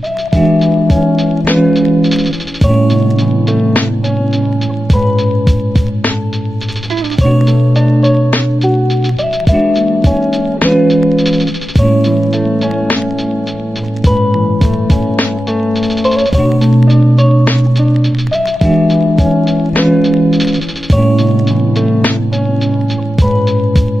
Bye.